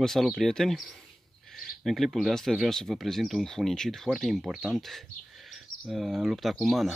Vă salut prieteni! În clipul de astăzi vreau să vă prezint un funicid foarte important uh, în lupta cu mana.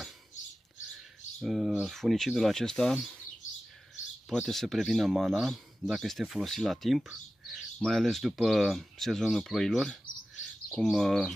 Uh, funicidul acesta poate să prevină mana dacă este folosit la timp, mai ales după sezonul ploilor, cum uh,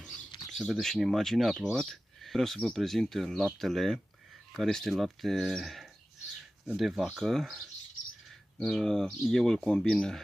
se vede și în imagine, a plouat. Vreau să vă prezint laptele, care este lapte de vacă. Eu îl combin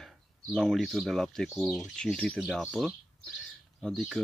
la un litru de lapte cu 5 litri de apă, adică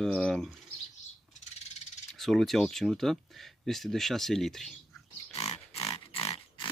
soluția obținută este de 6 litri.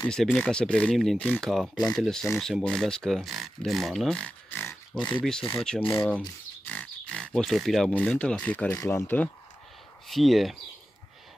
Este bine ca să prevenim din timp ca plantele să nu se îmbolnăvească de mană. Va trebui să facem uh, o stropire abundentă la fiecare plantă, fie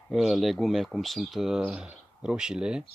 uh, legume cum sunt uh, roșiile,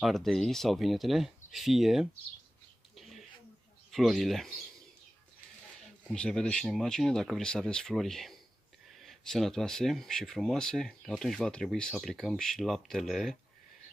ardei sau vinetele, fie florile. Cum se vede și în imagine, dacă vreți să aveți flori sănătoase și frumoase, atunci va trebui să aplicăm și laptele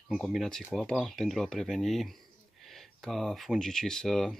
în combinație cu apa pentru a preveni ca fungicii să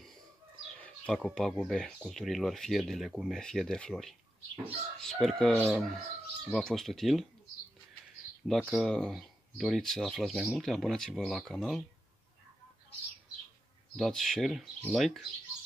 facă o pagube culturilor, fie de legume, fie de flori. Sper că v-a fost util. Dacă doriți să aflați mai multe, abonați-vă la canal, dați share, like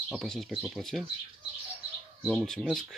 apăsați pe clopoțel. Vă mulțumesc,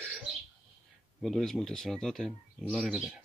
vă doresc multă sănătate, la revedere!